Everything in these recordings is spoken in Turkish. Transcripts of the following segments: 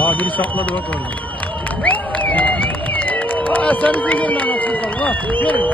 Aa biri sapladı bak orada. Aa sen bize gelin anasını satayım ha. Gelin.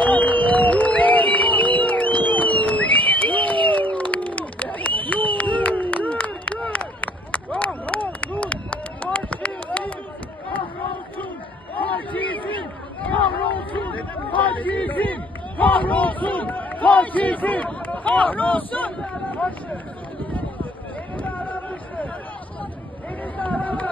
Faşizm kahrolsun! Faşizm kahrolsun!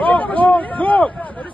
Kahrolsun!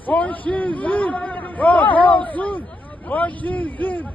Faşizm kahrolsun! Faşizm!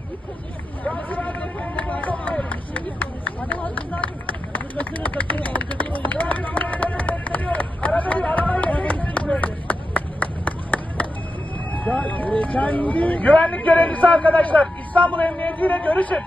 Güvenlik görevlisi arkadaşlar İstanbul Emniyeti ile görüşün.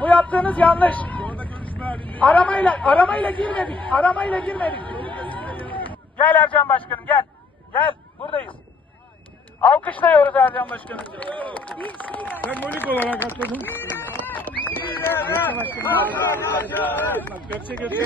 Bu yaptığınız yanlış. Aramayla aramayla girmedik. Aramayla girmedik. Gel Ercan Başkanım gel. Gel buradayız. Alkışlıyoruz Ercan Başkanım. Sembolik olarak atladım. Gökçe Gökçe.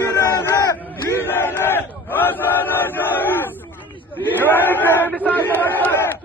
Güvenlik görevlisi arkadaşlar.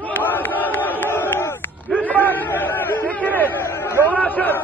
Lütfen çekilin. Yolu açın.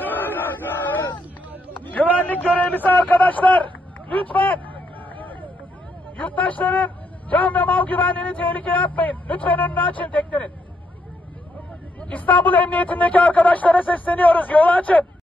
Güvenlik görevlisi arkadaşlar. Lütfen. Yurttaşların can ve mal güvenliğini tehlikeye atmayın. Lütfen önünü açın teknenin. İstanbul Emniyetindeki arkadaşlara sesleniyoruz. Yolu açın.